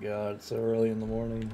god, it's so early in the morning.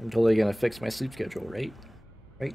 I'm totally gonna fix my sleep schedule, right? Right?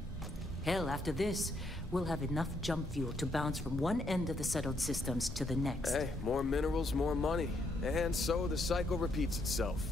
Hell, after this, we'll have enough jump fuel to bounce from one end of the settled systems to the next. Hey, more minerals, more money. And so the cycle repeats itself.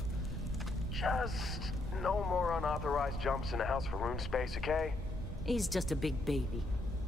Just no more unauthorized jumps in the house for room space, okay? He's just a big baby.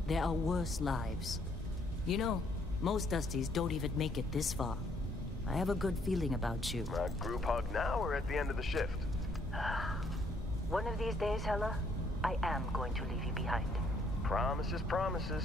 There are worse lives. You know, most Dusties don't even make it this far. I have a good feeling about you. Uh, group hug now or at the end of the shift? One of these days, Heller, I am going to leave you behind. Promises, promises.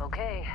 Okay,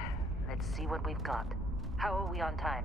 let's see what we've got. How are we on time?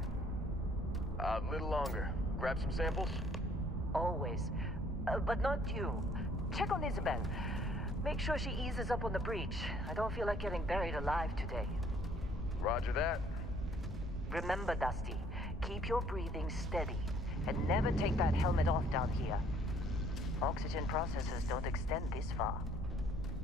A little longer. Grab some samples? Always. Uh, but not you. Check on Isabel. Make sure she eases up on the breach. I don't feel like getting buried alive today. Roger that. Remember, Dusty, keep your breathing steady. And never take that helmet off down here. Oxygen processors don't extend this far.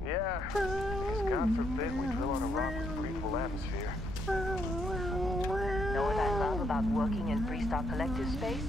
Yeah, because God forbid we drill on a rock with breathable atmosphere. Know what I love about working in Freestar Collective space?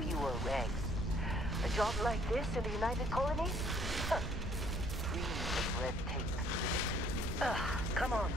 Fewer regs. A job like this in the United Colonies? Huh. Free of red tape. Ugh, come on.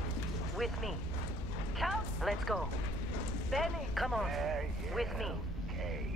With me. Count, let's go. Benny, come on. With me. Okay.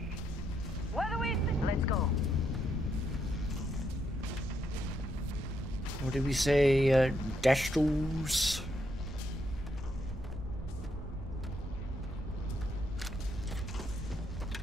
What do we... Let's go. What did we say? Uh, Destros?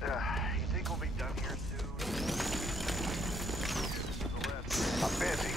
Uh, you think we'll be done here soon? I'm busy.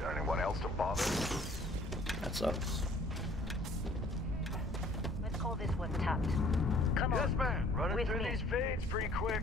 Got anyone else to bother? That sucks. Let's call this one tapped. Come Yes, on. man. Running With through me. these fades pretty quick.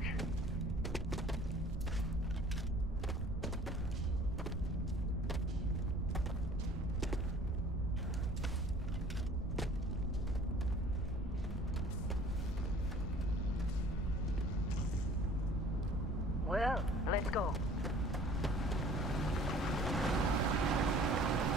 Well, let's go.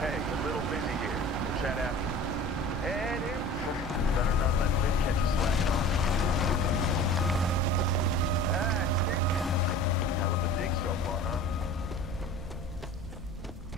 Hey, a little busy here. We'll chat after. And better not let Lin catch off. Ah. Hell of a dig so far, huh?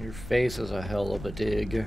Your face is a hell of a dig.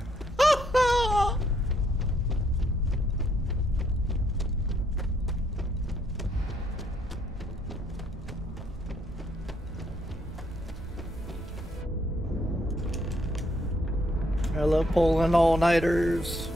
Poland all-nighters.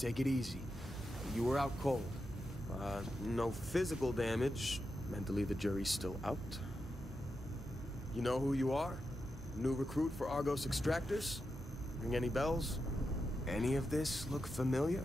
Take it easy. You were out cold. Uh, no physical damage. Mentally, the jury's still out. You know who you are? New recruit for Argos Extractors? Ring any bells? Any of this look familiar?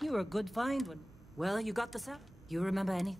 You were a good find when... Well, you got this out? You remember anything?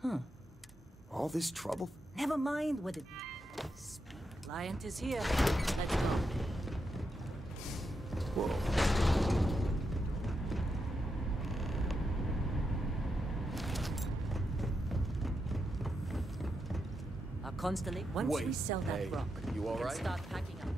Huh. All this trouble? Never mind what it... Client is here. Let's go. Whoa. Our constellation... Once Wait, we sell that hey, rock, you we can right? start packing up.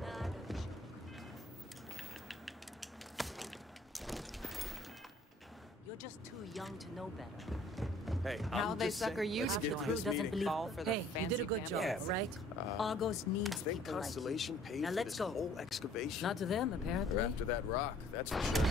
Nah, don't you? You're just too young to know better. Hey, How I'm they sucker you to get Half the crew doesn't meeting. believe... Fall for hey, you did a good pants. job, Yeah, right? uh, Argos needs Think people like you. Constellation paid Now let's go. whole excavation? Not to them, apparently. Or after that rock, that's for sure.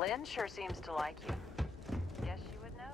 Lin sure seems to like you. Guess you would know.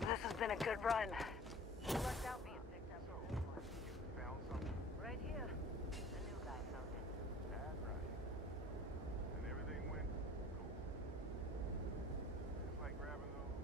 This has been a good run. Lucked out being picked up. Found something? Right here. The new guy found it. That's right. And everything went cool. Just like grabbing those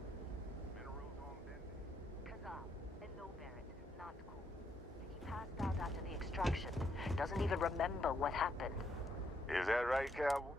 minerals on Dendy. Kazal, and no Barrett, not cool. He passed out after the extraction. Doesn't even remember what happened. Is that right, Cowboy?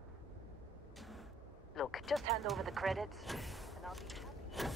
Look, just hand over the credits, and I'll be happy.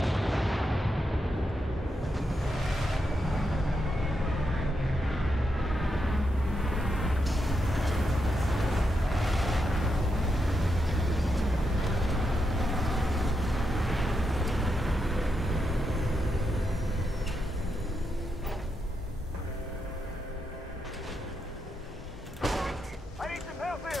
I need some help here!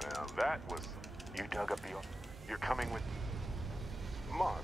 Well, that was... You dug up the... You're coming with... Marvelous.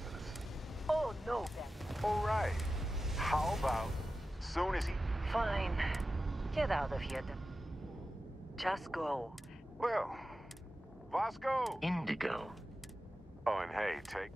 Oh, no, Barrett. All right. How about... Soon as he... Fine. Get out of here, then. Just go. Well... Vasco! Indigo. Oh, and hey, take...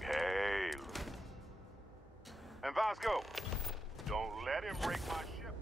Hey. And Vasco, don't let him break my ship.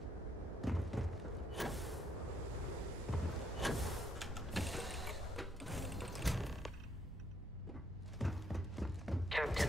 Captain,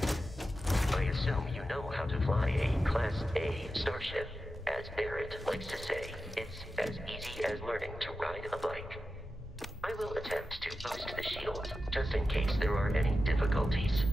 I assume you know how to fly a Class A starship. Likes to say, it's as easy as learning to ride a bike. I will attempt to boost the shield, just in case there are any difficulties.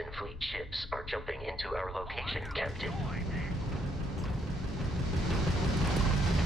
More Fleet ships are jumping into our location, oh, Captain.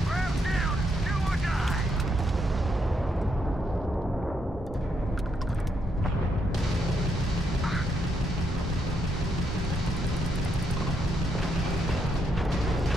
Ground down! Do or die!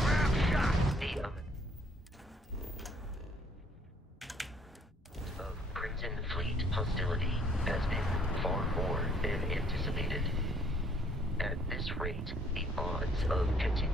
Grab shot! The um, of Crimson Fleet hostility has been far more than anticipated. At this rate, the odds of continu-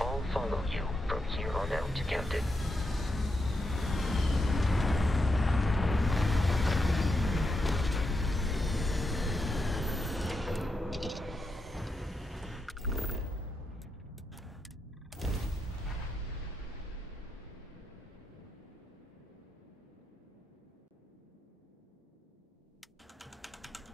I'll follow you from here on out, Captain.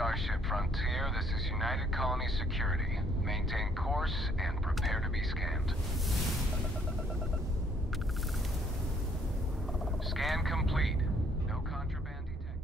Starship Frontier, this is United Colony Security. Maintain course and prepare to be scanned. Scan complete. No contraband detected.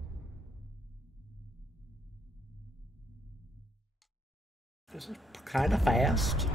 This is kind of fast.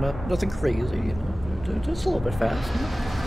Not, nothing crazy, you know, ju- just a little bit fast.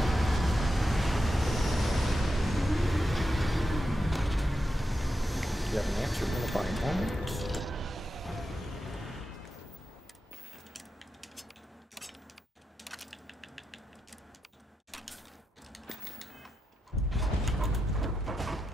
You have an answer, we'll find out.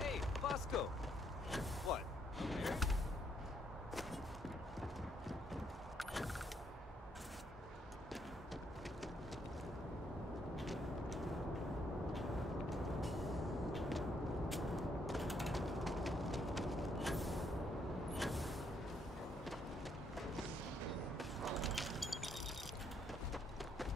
Hey, Bosco! What? Here?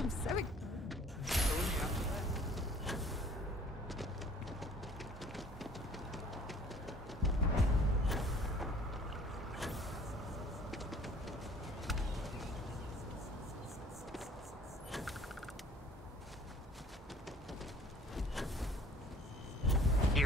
I'm so ex-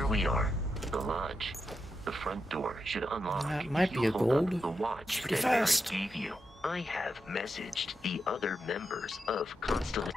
Here we are, the lodge. The front door should unlock. That might if be a hold gold. The watch Pretty that Barry fast. gave you. I have messaged the other members of Constellation.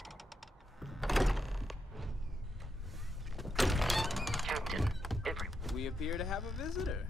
Captain, every We appear to have a visitor.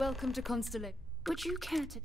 Welcome to Constellation. Would you care to...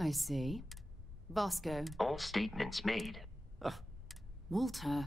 I see. Vasco. all statements made. Walter.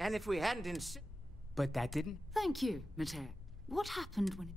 And if we hadn't ins- But that didn't? Thank you, Matteo. What happened when...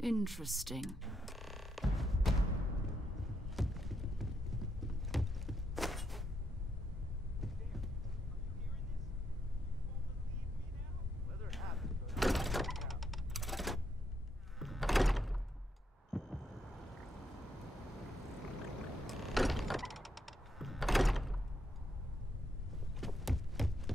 Interesting.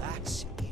That's it.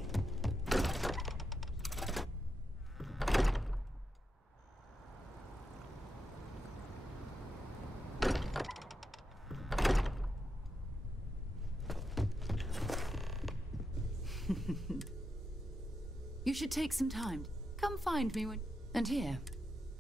You should take some time. Come find me when... And here,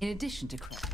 in addition to credit,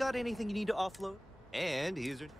Got anything you need to offload? And your...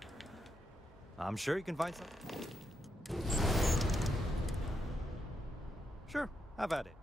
I'm sure you can find something. Sure, have at it.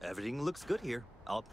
Everything looks good here. I'll...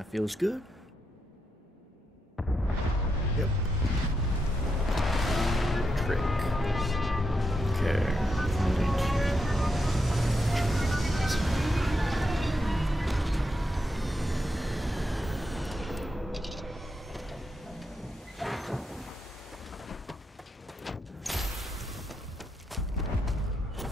That feels good.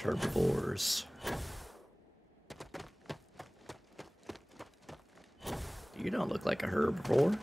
Herbivores. You don't look like a herbivore.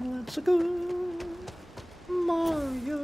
Let's go, Mario.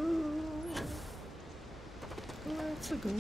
Let's go,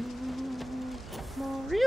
Mario.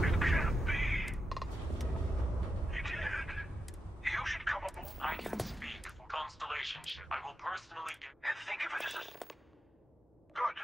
It can't be. He did. You should come aboard. I can speak for Constellation Ship. I will personally get. And think of it as a... Good.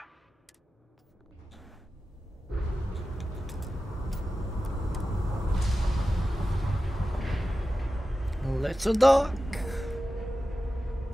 Let's dock.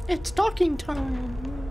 It's docking time.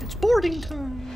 It's boarding time.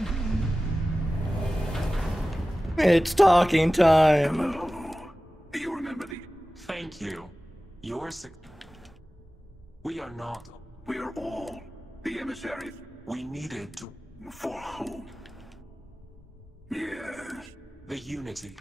It's talking time. You remember the... Thank you. You're sick. We are not. We are all the emissaries. We needed to. For whom? Yes. The unity.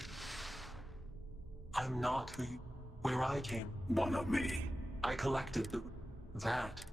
I'm not who you. Where I came. One of me. I collected the. That.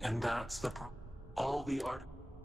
And that's the pro. All the art.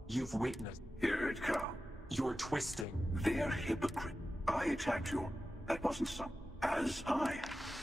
You've witnessed. Here it comes. You're twisting. They're hypocrite. I attacked you. That wasn't some. As I.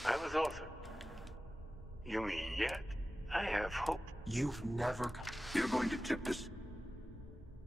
I was also. You mean yet? I have hope. You've never. come. You're going to tip this.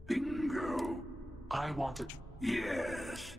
Bingo. I wanted. to- Yes.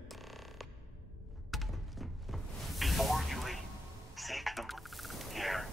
Before you leave, seek them. Here.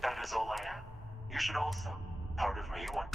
That is all I am. You should also. Part of me one.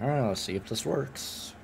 Alright, let's see if this works.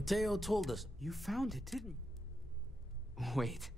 Matteo told us. You found it, didn't you? Wait.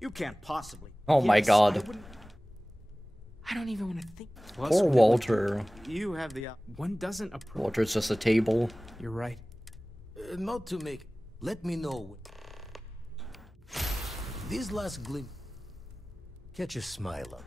You can't possibly. Oh my God. I, I don't even want to think. Poor Walter. You have the. op- One doesn't approach. Walter's just a table. You're right. Uh, not to make. Let me know. This last glimpse. Catch a smile on.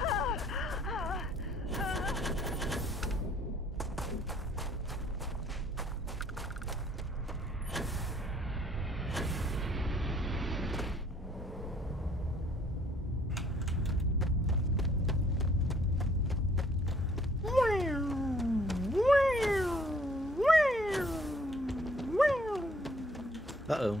Uh-oh.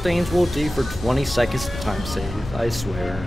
things we'll do for 20 seconds time save, I swear.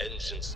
Engines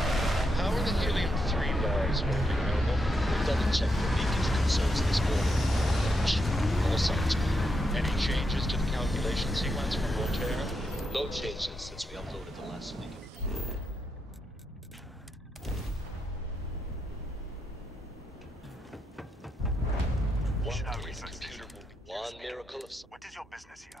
will one miracle of some. What is your business here?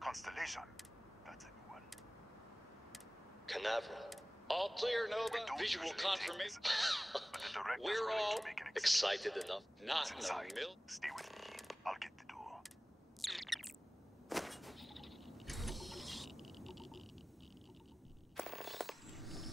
Constellation. That's a new one. Canavra. All clear, Nova. Visual confirmation. But the director's We're all to make an exception. Excited enough? Not It's inside. no mill. Stay with me. I'll get the door.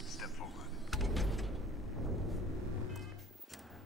Step forward.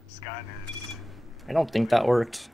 Scanners. I don't think that worked,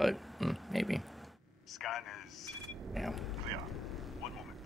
but mm, maybe. Scanners. Yeah. Clear. One moment.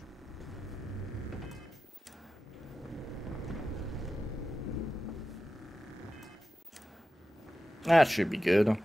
That should be good.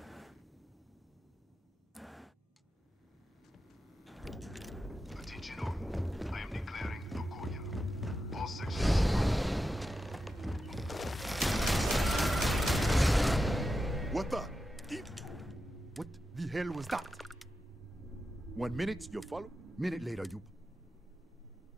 One minute you follow, minute later you.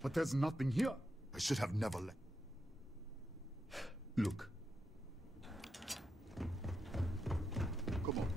But there's nothing here. I should have never let. Look. Come on,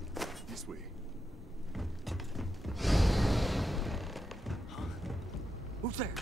this way. Who's there?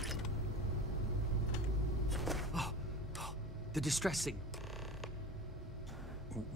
Oh, oh, the distress signal.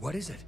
What is it?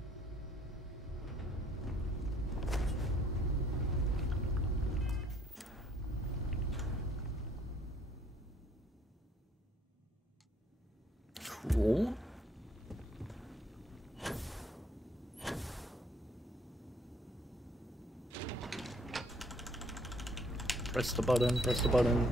Press the button, press the button.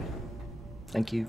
Thank you.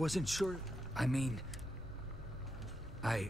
Wasn't sure. I mean, I.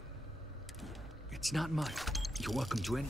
It's not much. You're welcome to any.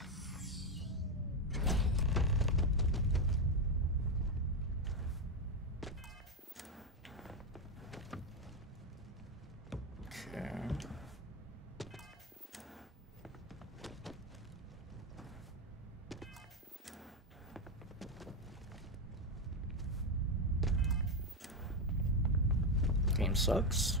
Game sucks.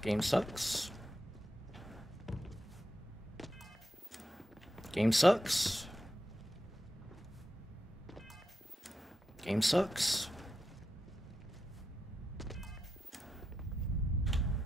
Game sucks. Game sucks. Game sucks.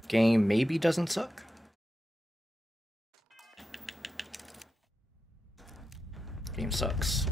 Game maybe doesn't suck. Game sucks.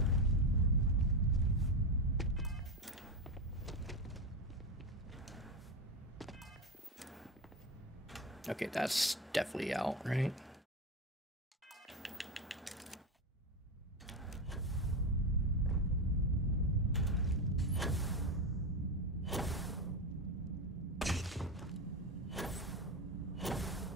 Okay, that's definitely out, right?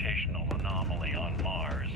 Gravitational anomaly on Mars.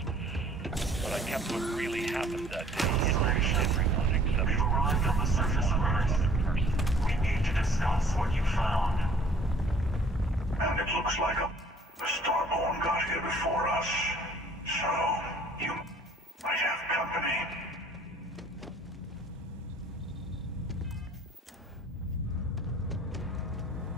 But I kept what really happened that day hidden from everyone except We've arrived on the surface of Earth. We need to discuss what you found. And it looks like a, a Starborn got here before us. So,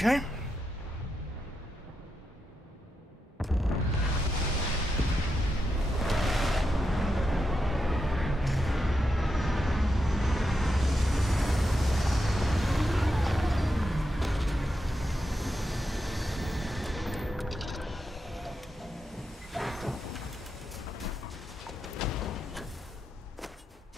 Okay.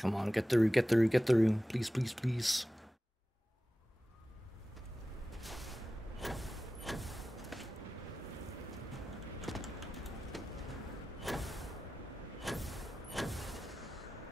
Come on, get through, get through, get through. Please, please, please.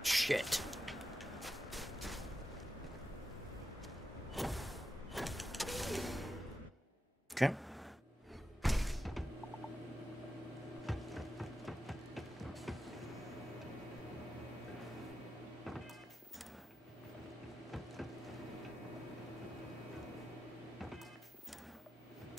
Shit. Okay.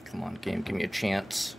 Come on, game, give me a chance.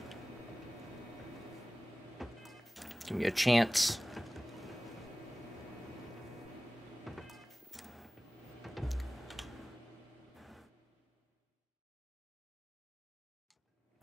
Give me a chance.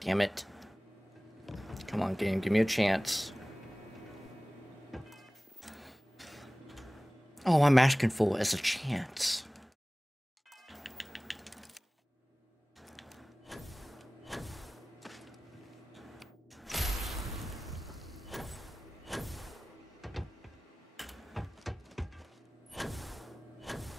Damn it. Come on, game, give me a chance. Oh, I'm asking for as a chance.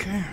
Okay.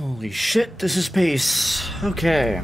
Holy shit, this is pace. Okay.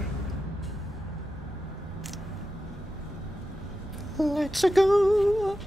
Let's go,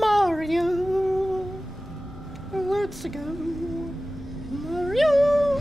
Mario. Let's go, Mario.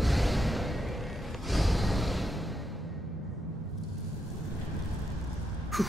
Whew.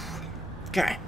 Okay.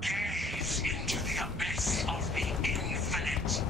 Gaze into the abyss of the infinite.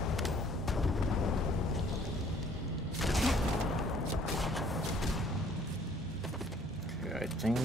Think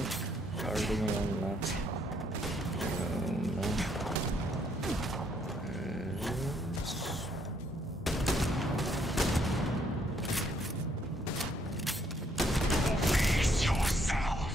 Face yourself.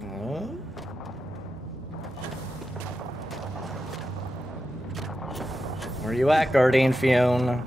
What? Where you at, Guardian Fiona?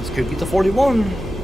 This could be the 41.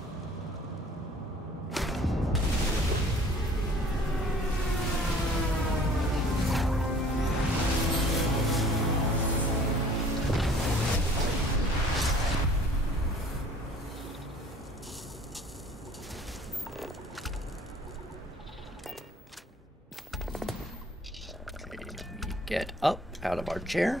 chair.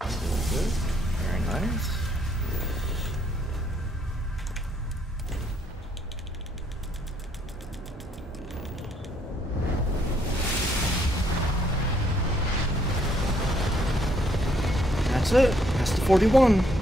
Very nice. That's it. That's the 41.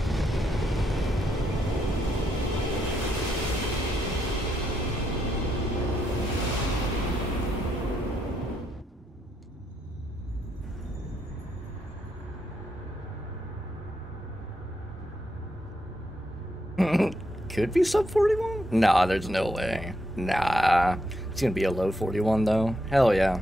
Could be sub 41? Nah, there's no way. Nah. It's gonna be a low 41 though. Hell yeah.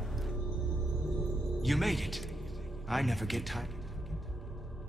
You made it. I never get tired.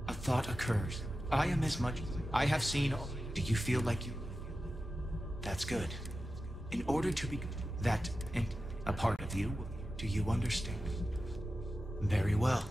A thought occurs. I am as much. I have seen. Do you feel like you? That's good. In order to be that and a part of you, do you understand? Very well.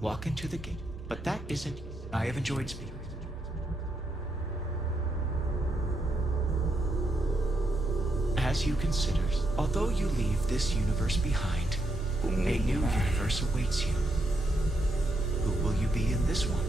Walk into the gate. But that isn't. I have enjoyed speaking. As you consider, although you leave this universe behind, a new universe awaits you. Who will you be in this one?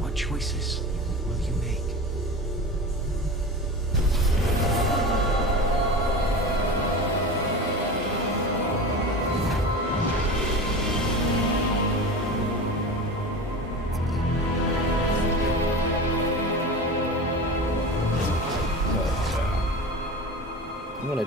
What choices will you make?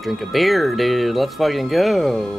Drink a beer, dude. Let's fucking go.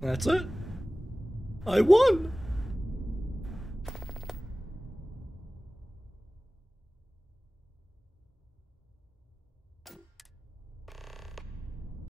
That's it. I won.